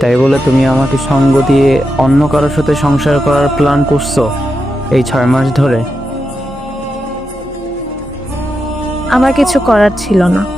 তাই বলে তুমি আমাকে সঙ্গ দিয়ে অন্য কারোর সাথে সংসার করার প্ল্যান করছ এই ছয় মাস ধরে? আমার কিছু করার ছিল না।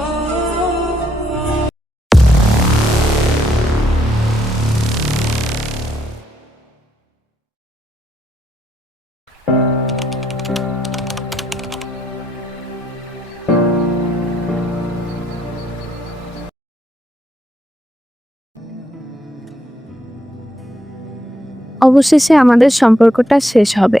অবশেষে আমাদের সম্পর্কটা শেষ হবে।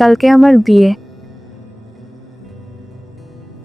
কালকে আমার বিয়ে।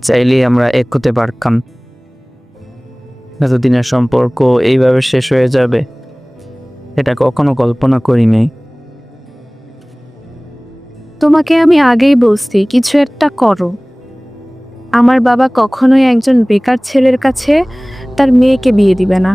চাইলেই আমরা এক হতে পারতাম এতদিনের সম্পর্ক এইভাবে শেষ হয়ে যাবে এটা কখনো কল্পনা করিনি তোমাকে আমি আগেই বলছি কিছু একটা করো। আমার বাবা কখনোই একজন বেকার ছেলের কাছে তার মেয়েকে বিয়ে দিবে না।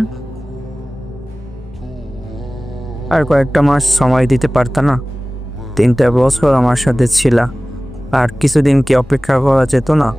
আর কয়েকটা মাস সময় দিতে পারতা না। তিনটা বছর আমার সাথে ছিলা, আর কিছুদিন কি অপেক্ষা করা যেত না।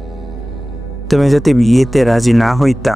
তুমি যদি বিয়েতে রাজি না হইতা,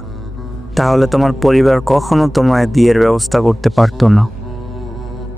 তাহলে তোমার পরিবার কখনো তোমায় বিয়ের ব্যবস্থা করতে পারতো না।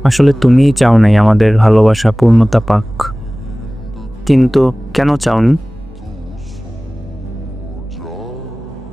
আসলে তুমিই চাও নাই আমাদের ভালোবাসা পূর্ণতা পাক। কিন্তু কেন চাওনি?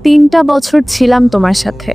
তিনটা বছর ছিলাম তোমার সাথে।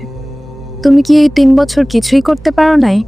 তুমি কি এই তিন বছর কিছুই করতে পারো নাই?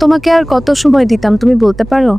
তোমাকে আর কত সময় দিতাম, তুমি বলতে পারো?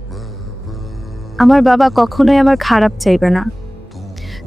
আমার বাবা কখনোই আমার খারাপ চাইবে না।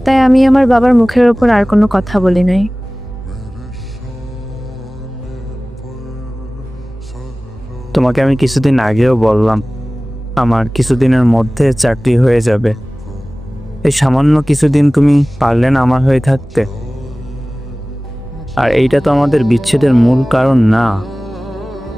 তাই আমি আমার বাবার মুখের ওপর আর কোনো কথা বলি নাই। তোমাকে আমি কিছুদিন আগেও বললাম, আমার কিছুদিনের মধ্যে চাকরি হয়ে যাবে। এই সামান্য কিছুদিন তুমি পারলে না আমার হয়ে থাকতে। আর এইটা তো আমাদের বিচ্ছেদের মূল কারণ না।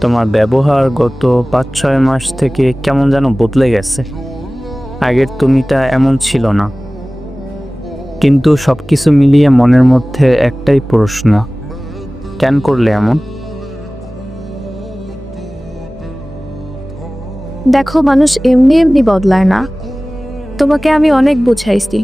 তোমার ব্যবহার গত পাঁচ ছয় মাস থেকে কেমন যেন বদলে গেছে। আগের তুমিটা এমন ছিল না। কিন্তু সব কিছু মিলিয়ে মনের মধ্যে একটাই প্রশ্ন, কেন করলে এমন? দেখো, মানুষ এমনি এমনি বদলায় না। তোমাকে আমি অনেক বুঝাইছি,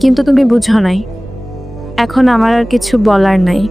কিন্তু তুমি বুঝো নাই। এখন আমার আর কিছু বলার নাই।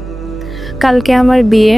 কালকে আমার বিয়ে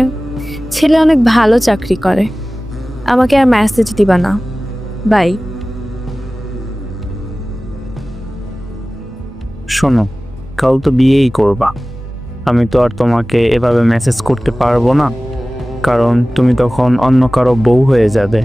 ছেলে অনেক ভালো চাকরি করে। আমাকে আর মেসেজ দিবা না। বাই শোনো, কাল তো বিয়েই করবা। আমি তো আর তোমাকে এভাবে মেসেজ করতে পারব না, কারণ তুমি তখন অন্য কারও বউ হয়ে যাবে।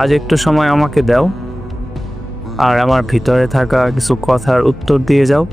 আজ একটু সময় আমাকে দাও, আর আমার ভিতরে থাকা কিছু কথার উত্তর দিয়ে যাও।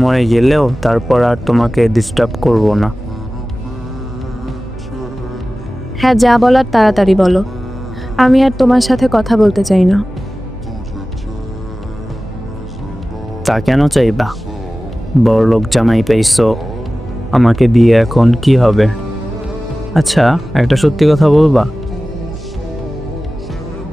মরে গেলেও তারপর আর তোমাকে ডিস্টার্ব করব না। হ্যাঁ যা বলার তাড়াতাড়ি বলো। আমি আর তোমার সাথে কথা বলতে চাই না। তা কেন চাইবা? বড়লোক জামাই পাইছো আমাকে দিয়ে এখন কি হবে? আচ্ছা একটা সত্যি কথা বলবা?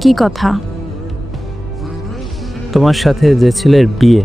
কি কথা? তোমার সাথে যে ছেলের বিয়ে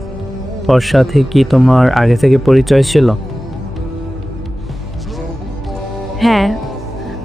ওর সাথে কি তোমার আগে থেকে পরিচয় ছিল? হ্যাঁ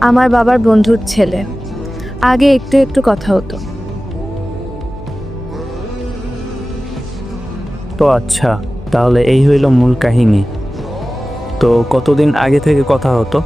আমার বাবার বন্ধুর ছেলে। আগে একটু একটু কথা হতো। তো আচ্ছা তাহলে এই হইল মূল কাহিনী। তো কতদিন আগে থেকে কথা হতো?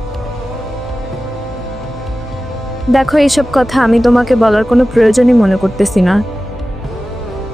দেখো এইসব কথা আমি তোমাকে বলার কোনো প্রয়োজনই মনে করতেছি না।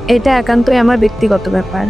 এটা একান্তই আমার ব্যক্তিগত ব্যাপার।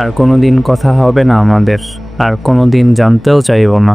আর কোনো দিন কথা হবে না আমাদের, আর কোনো দিন জানতেও চাইব না।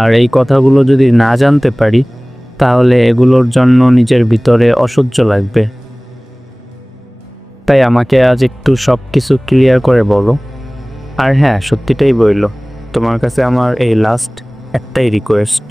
আর এই কথাগুলো যদি না জানতে পারি, তাহলে এগুলোর জন্য নিজের ভিতরে অসহ্য লাগবে। তাই আমাকে আজ একটু সব কিছু ক্লিয়ার করে বলো। আর হ্যাঁ সত্যিটাই বইল তোমার কাছে আমার এই লাস্ট একটাই রিকোয়েস্ট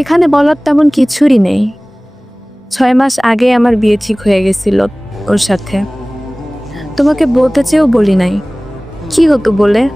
এখানে বলার তেমন কিছুরই নেই। ছয় মাস আগে আমার বিয়ে ঠিক হয়ে গেছিল ওর সাথে। তোমাকে বলতে চেয়েও বলি নাই। কি হতো বলে?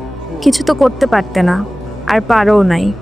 কিছু তো করতে পারতে না আর পারও নাই।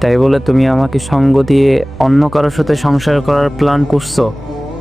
তাই বলে তুমি আমাকে সঙ্গ দিয়ে অন্য কারোর সাথে সংসার করার প্ল্যান করছ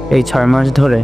এই ছয় মাস ধরে?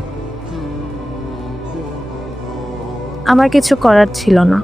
আমার কিছু করার ছিল না।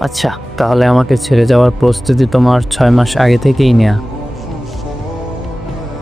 আচ্ছা তাহলে আমাকে ছেড়ে যাওয়ার প্রস্তুতি তোমার ছয় মাস আগে থেকেই নেয়া।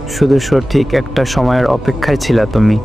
শুধু সঠিক একটা সময়ের অপেক্ষায় ছিলা তুমি।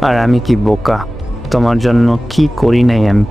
আর আমি কি বোকা? তোমার জন্য কি করি নাই আমি?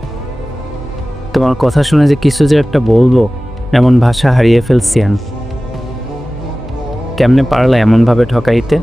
তোমার কথা শুনে যে কিছু যে একটা বলব, এমন ভাষা হারিয়ে ফেলছি আমি। কেমনে পারলা এমনভাবে ঠকাইতে?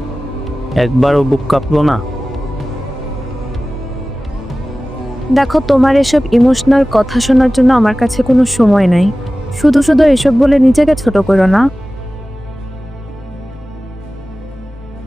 একবারও বুক কাঁপলো না? দেখো তোমার এসব ইমোশনাল কথা শোনার জন্য আমার কাছে কোনো সময় নাই। শুধু শুধু এসব বলে নিজেকে ছোট করো না।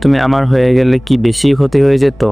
তুমি আমার হয়ে গেলে কি বেশি ক্ষতি হয়ে যেত?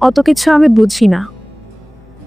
অত কিছু আমি বুঝি না।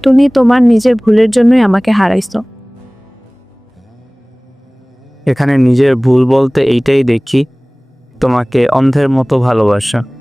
তুমি তোমার নিজের ভুলের জন্যই আমাকে হারাইছো। এখানে নিজের ভুল বলতে এইটাই দেখি তোমাকে অন্ধের মতো ভালোবাসা।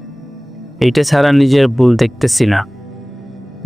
এইটা ছাড়া নিজের ভুল দেখতেছি না।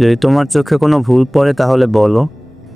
যদি তোমার চোখে কোনো ভুল পড়ে তাহলে বলো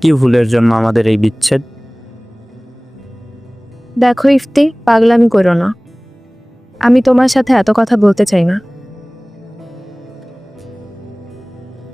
কি ভুলের জন্য আমাদের এই বিচ্ছেদ? দেখো ইফতি পাগলামি করো না। আমি তোমার সাথে এত কথা বলতে চাই না।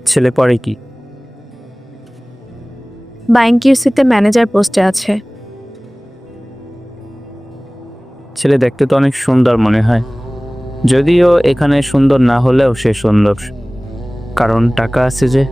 ছেলে পড়ে কি? বাইংকিউসিতে ম্যানেজার পোস্টে আছে। ছেলে দেখতে তো অনেক সুন্দর মনে হয়। যদিও এখানে সুন্দর না হলেও সে সুন্দর। কারণ টাকা আছে যে।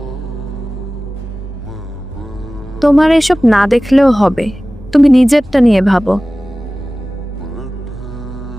তোমার এসব না দেখলেও হবে। তুমি নিজেরটা নিয়ে ভাবো।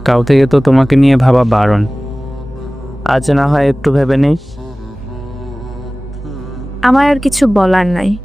কাউ থেকে তো তোমাকে নিয়ে ভাবা বারণ। আজ না হয় একটু ভেবে নেই। আমার আর কিছু বলার নাই।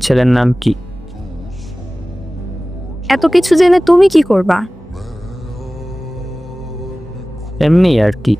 ছেলের নাম কি? এত কিছু জেনে তুমি কি করবা? এমনি আর কি।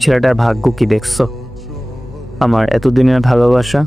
ছেলেটার ভাগ্য কি দেখছ? আমার এতদিনের ভালোবাসা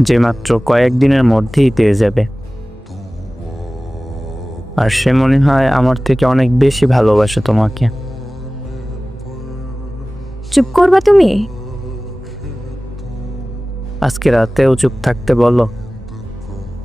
যে মাত্র কয়েকদিনের মধ্যেই পেয়ে যাবে। আর সে মনে হয় আমার থেকে অনেক বেশি ভালোবাসে তোমাকে। চুপ করবা তুমি? আজকে রাতেও চুপ থাকতে বলো।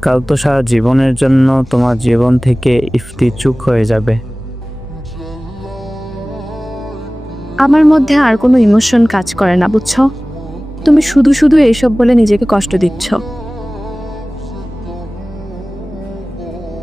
কাল তো সারা জীবনের জন্য তোমার জীবন থেকে ইফতি চুপ হয়ে যাবে। আমার মধ্যে আর কোনো ইমোশন কাজ করে না বুঝছ? তুমি শুধু শুধু এইসব বলে নিজেকে কষ্ট দিচ্ছ।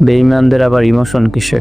বেইমানদের আবার ইমোশন কিসের?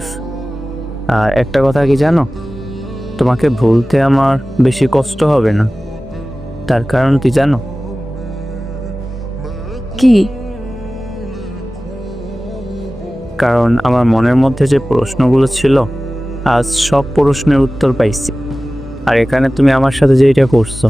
আর একটা কথা কি জানো? তোমাকে ভুলতে আমার বেশি কষ্ট হবে না। তার কারণ কি জানো? কি? কারণ আমার মনের মধ্যে যে প্রশ্নগুলো ছিল আজ সব প্রশ্নের উত্তর পাইছি। আর এখানে তুমি আমার সাথে যেটা করছ,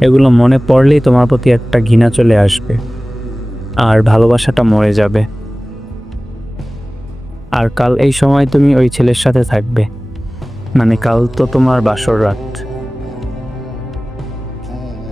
এগুলো মনে পড়লেই তোমার প্রতি একটা ঘৃণা চলে আসবে। আর ভালোবাসাটা মরে যাবে। আর কাল এই সময় তুমি ওই ছেলের সাথে থাকবে। মানে কাল তো তোমার বাসর রাত।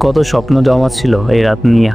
কত স্বপ্ন জমা ছিল এই রাত নিয়ে।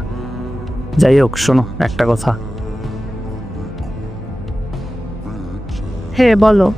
যাই হোক, শোনো, একটা কথা। হ্যাঁ বলো।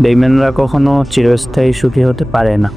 বেইমানরা কখনো চিরস্থায়ী সুখী হতে পারে না।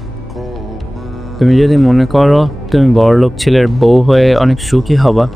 তুমি যদি মনে করো তুমি বড়লোক ছেলের বউ হয়ে অনেক সুখী হবা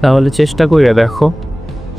তাহলে চেষ্টা করে দেখো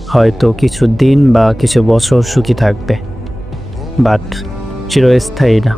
হয়তো কিছু দিন বা কিছু বছর সুখী থাকবে। বাট চিরস্থায়ী না।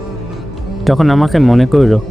তখন আমাকে মনে করো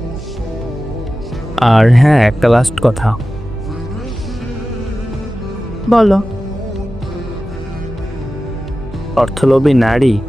আর হ্যাঁ একটা লাস্ট কথা। বলো। অর্থলোভী নারী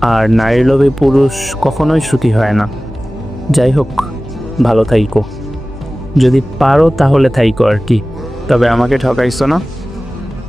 আর নারী লোভে পুরুষ কখনোই সুখী হয় না। যাই হোক, ভালো থাইকো। যদি পারো তাহলে থাইকো আর কি। তবে আমাকে ঠকাইছো না?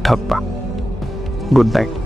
ঠকবা। Good night.